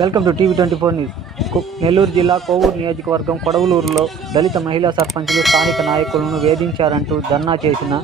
Welcome to TV twenty four news. Nellore జిల్లా కోవూరు నియోజకవర్గం కొడవలూరులో దళిత మహిళా సర్పంచులు స్థానిక నాయకులను వేధించారంటూ ధర్నా చేసిన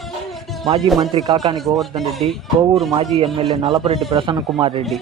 మాజీ మంత్రి కాకాని గోవర్ధన్ రెడ్డి కోవూరు మాజీ ఎమ్మెల్యే నలపరెడ్డి ప్రసన్న కుమార్ రెడ్డి.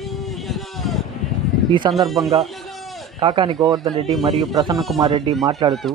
ఈ సందర్భంగా కాకాని గోవర్ధన్ రెడ్డి మరియు ప్రసన్న కుమార్ రెడ్డి మాట్లాడుతూ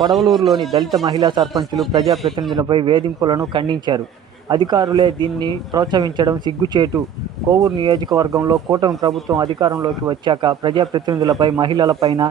కొడవలూరులోని దళిత మహిళా సర్పంచులు ప్రజాప్రతినిధులపై వేధింపులను ఖండించారు. అధికారులే దీన్ని ప్రోత్సహించడం సిగ్గుచేటు. కోవూరు నియోజకవర్గంలో కూటమి ప్రభుత్వం అధికారంలోకి వచ్చాక ప్రజాప్రతినిధులపై మహిళలపైన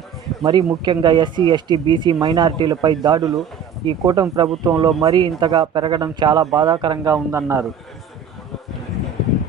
మరీ ముఖ్యంగా ఎస్సీ ఎస్టీ బీసీ మైనారిటీలపై దాడులు ఈ కూటమి ప్రభుత్వంలో మరీ ఇంతగా పెరగడం చాలా బాధాకరంగా ఉందన్నారు.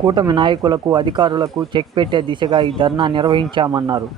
కూటమి నాయకులకు అధికారులకు చెక్ పెట్టే దిశగా ఈ ధర్నా నిర్వహించామన్నారు.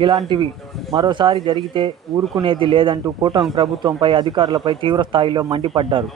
ఇలాంటివి మరోసారి జరిగితే ఊరుకునేది లేదంటూ కూటమి ప్రభుత్వంపై అధికారులపై తీవ్ర స్థాయిలో మండిపడ్డారు.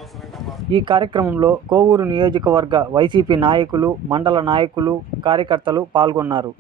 ఈ కార్యక్రమంలో కోవూరు నియోజకవర్గ వైసీపీ నాయకులు మండల నాయకులు కార్యకర్తలు పాల్గొన్నారు.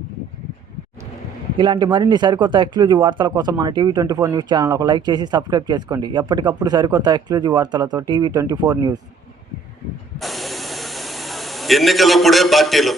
ఇలాంటి మరిన్ని సరికొత్త ఎక్స్క్లూజివ్ వార్తల కోసం మన TV twenty four news channel ఒక లైక్ చేసి సబ్స్క్రైబ్ చేసుకోండి. ఎప్పటికప్పుడు సరికొత్త ఎక్స్క్లూజివ్ వార్తలతో టీవీ ట్వంటీ ఫోర్ న్యూస్. ఎన్నికలప్పుడే పార్టీలు.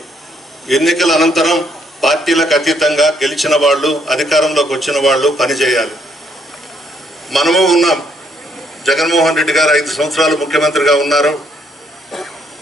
ఎన్నికల అనంతరం పార్టీలకు అతీతంగా గెలిచిన వాళ్ళు అధికారంలోకి వచ్చిన వాళ్ళు పనిచేయాలి. మనము ఉన్నాం. జగన్మోహన్ రెడ్డి గారు ఐదు సంవత్సరాలు ముఖ్యమంత్రిగా ఉన్నారు.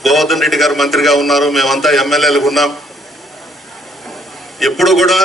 గోవర్ధన్ రెడ్డి గారు మంత్రిగా ఉన్నారు. మేమంతా ఎమ్మెల్యేలు ఉన్నాం. ఎప్పుడు కూడా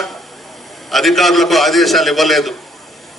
అధికారులకు ఆదేశాలు ఇవ్వలేదు.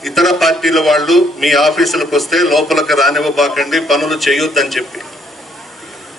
ఇతర పార్టీల వాళ్ళు మీ ఆఫీసులకు వస్తే లోపలికి రానివ్వబాకండి పనులు చేయొద్దని చెప్పి.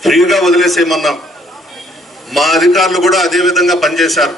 ఫ్రీగా వదిలేసేమన్నాం మా అధికారులు కూడా అదే విధంగా పనిచేశారు.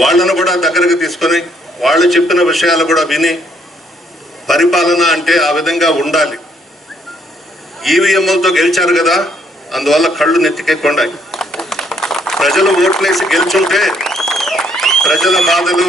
వాళ్ళను కూడా దగ్గరకు తీసుకొని వాళ్ళు చెప్పిన విషయాలు కూడా విని పరిపాలన అంటే ఆ విధంగా ఉండాలి. ఈవీఎంలతో గెలిచారు కదా అందువల్ల కళ్ళు నెత్తికెక్కుండాయి. ప్రజలు ఓట్లేసి గెలుచుంటే ప్రజల బాధలు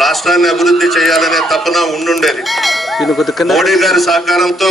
రాష్ట్రాన్ని అభివృద్ధి చేయాలనే తపన ఉండుండేది. మోడీ గారి సహకారంతో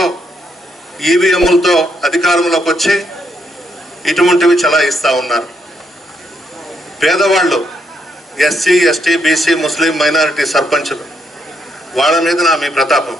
ఈవీఎంలతో అధికారంలోకి వచ్చి ఇటువంటివి చలాయిస్తా ఉన్నారు. పేదవాళ్ళు SC ST BC Muslim minority సర్పంచులు. వాళ్ళ మీద నా మీ ప్రతాపం?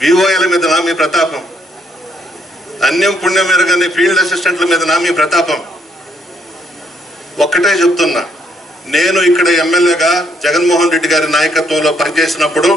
విఓఎల మీద నా మీ ప్రతాపం? అన్యం పుణ్యం మెరుగని ఫీల్డ్ అసిస్టెంట్ల మీద నా మీ ప్రతాపం? ఒక్కటే చెప్తున్నా. నేను ఇక్కడ ఎమ్మెల్యేగా జగన్మోహన్ రెడ్డి గారి నాయకత్వంలో పనిచేసినప్పుడు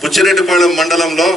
పుచ్చిరెడ్డిపాళెం మండలంలో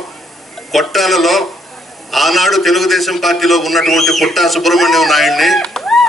కొట్టాలలో ఆనాడు తెలుగుదేశం పార్టీలో ఉన్నటువంటి పుట్టా సుబ్రహ్మణ్యం నాయుడిని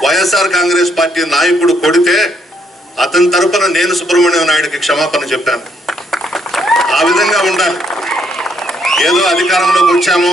వైఎస్ఆర్ కాంగ్రెస్ పార్టీ నాయకుడు కొడితే అతని తరపున నేను సుబ్రహ్మణ్యం నాయుడికి క్షమాపణ చెప్పాను. ఆ విధంగా ఉండాలి. ఏదో అధికారంలోకి వచ్చాము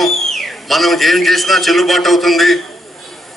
మనం ఏం చేసినా చెల్లుబాటు అవుతుంది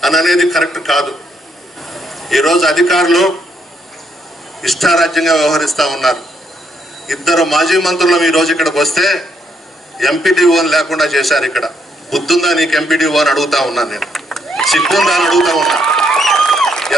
అని అనేది కరెక్ట్ కాదు. ఈరోజు అధికారులు ఇష్టారాజ్యంగా వ్యవహరిస్తూ ఉన్నారు. ఇద్దరు మాజీ మంత్రులం ఈ రోజు ఇక్కడికి వస్తే ఎంపీడీఓని లేకుండా చేశారు ఇక్కడ. బుద్ధుందా నీకు ఎంపీడీఓ అని అడుగుతా ఉన్నాను నేను. సిగ్గుందా అని అడుగుతా ఉన్నా.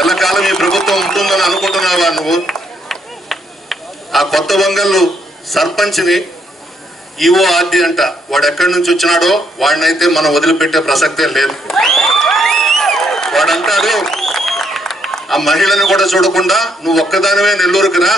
ఎల్లకాలం ఈ ప్రభుత్వం ఉంటుందని అనుకుంటున్నావా నువ్వు? ఆ కొత్త వంగళ్ళు సర్పంచ్ని ఈఓ ఆర్డి అంట. వాడు ఎక్కడి నుంచి వచ్చినాడో వాడినైతే మనం వదిలిపెట్టే ప్రసక్తే లేదు. వాడంటాడు ఆ మహిళను కూడా చూడకుండా నువ్వు ఒక్కదానివే నెల్లూరుకి రా.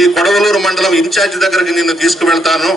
ఈ కొడవలూరు మండలం ఇన్ఛార్జ్ దగ్గరికి నిన్ను తీసుకువెళ్తాను.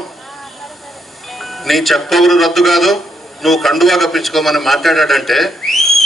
నీ చెక్ పవర్ రద్దు కాదు నువ్వు కండువా కప్పించుకోమని మాట్లాడాడంటే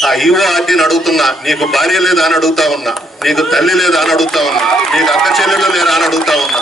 ఆ ఈవో ఆర్టీని అడుగుతున్నా నీకు భార్య లేదా అని అడుగుతా ఉన్నా. నీకు తల్లి లేదా అని అడుగుతా ఉన్నా. నీకు అక్క చెల్లెలు లేదా అని అడుగుతా ఉన్నా.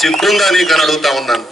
సిగ్గుందా నీకు అని అడుగుతా ఉన్నాను.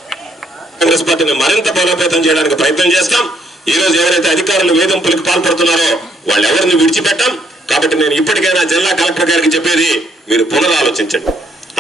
కాంగ్రెస్ పార్టీని మరింత బలోపేతం చేయడానికి ప్రయత్నం చేస్తాం. ఈ రోజు ఎవరైతే అధికారులు వేధింపులకు పాల్పడుతున్నారో వాళ్ళు ఎవరిని విడిచిపెట్టాం? కాబట్టి నేను ఇప్పటికైనా జిల్లా కలెక్టర్ గారికి చెప్పేది మీరు పునరాలోచించండి.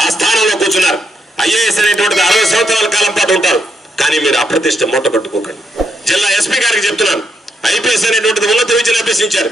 ఆ స్థానంలో కూర్చున్నారు. ఐఏఎస్ అనేటువంటిది అరవై సంవత్సరాల కాలం పాటు ఉంటారు. కానీ మీరు అప్రతిష్ట మూట కట్టుకోకండి. జిల్లా ఎస్పీ గారికి చెప్తున్నాను. ఐపీఎస్ అనేటువంటిది ఉన్నత విద్యను అభ్యసించారు.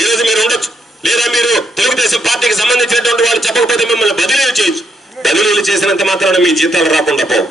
ఈ రోజు మీరు ఉండొచ్చు. లేదా మీరు తెలుగుదేశం పార్టీకి సంబంధించినటువంటి వాళ్ళు చెప్పకపోతే మిమ్మల్ని బదిలీలు చేయొచ్చు. బదిలీలు చేసినంత మాత్రాన మీ జీతాలు రాకుండా పోవు.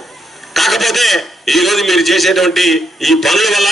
కాకపోతే ఈ రోజు మీరు చేసేటువంటి ఈ పనుల వల్ల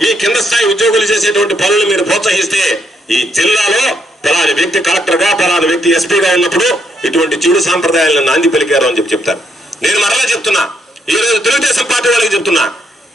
మీ కింద స్థాయి ఉద్యోగులు చేసేటువంటి పనులు మీరు ప్రోత్సహిస్తే ఈ జిల్లాలో పలాని వ్యక్తి కలెక్టర్గా పలాని వ్యక్తి ఎస్పీగా ఉన్నప్పుడు ఇటువంటి చెడు సాంప్రదాయాలను నాంది పలికారు అని చెప్పి చెప్తారు. నేను మరలా చెప్తున్నా. ఈ రోజు తెలుగుదేశం పార్టీ వాళ్ళకి చెప్తున్నా.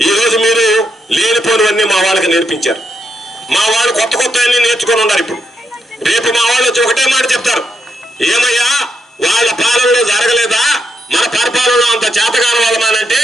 ఈ రోజు మీరు లేనిపోనివన్నీ మా వాళ్ళకి నేర్పించారు. మా వాళ్ళు కొత్త కొత్త అన్ని నేర్చుకొని ఉన్నారు ఇప్పుడు. రేపు మా వాళ్ళు వచ్చి ఒకటే మాట చెప్తారు ఏమయ్యా వాళ్ళ పాలనలో జరగలేదా మన పరిపాలనలో అంత చేతగాని వాళ్ళమానంటే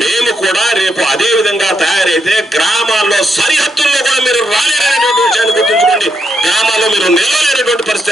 మేము కూడా రేపు అదే విధంగా తయారైతే గ్రామాల్లో సరిహద్దుల్లో కూడా మీరు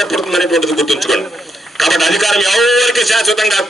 రాలేరనేటువంటి గుర్తుంచుకోండి అనేటువంటిది గుర్తుంచుకోండి. కాబట్టి అధికారం ఎవరికి శాశ్వతం కాదు.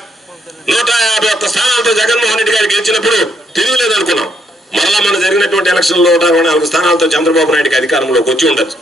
నూట యాభై ఒక్క స్థానాలతో జగన్మోహన్ రెడ్డి గారు గెలిచినప్పుడు తెలియలేదు అనుకున్నాం మరలా మన జరిగినటువంటి ఎలక్షన్లో నూట అరవై నాలుగు స్థానాలతో చంద్రబాబు నాయుడికి అధికారంలోకి వచ్చి ఉండొచ్చు.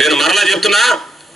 నేను మరలా చెప్తున్నా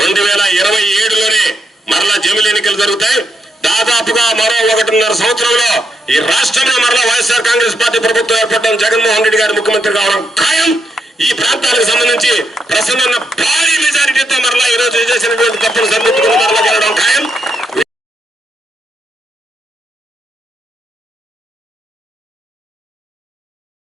రెండు వేల ఇరవై ఏడులోనే మరలా జమిలి ఎన్నికలు జరుగుతాయి. దాదాపుగా మరో ఒకటిన్నర సంవత్సరంలో ఈ రాష్ట్రంలో మరలా వైఎస్ఆర్ కాంగ్రెస్ పార్టీ ప్రభుత్వం ఏర్పడడం జగన్మోహన్ రెడ్డి గారు ముఖ్యమంత్రి కావడం ఖాయం. ఈ ప్రాంతాలకు సంబంధించి ప్రసన్న భారీ మెజారిటీతో మరలా ఈరోజు చేసినటువంటి తప్పులు సరిదిద్దుకున్న మరలా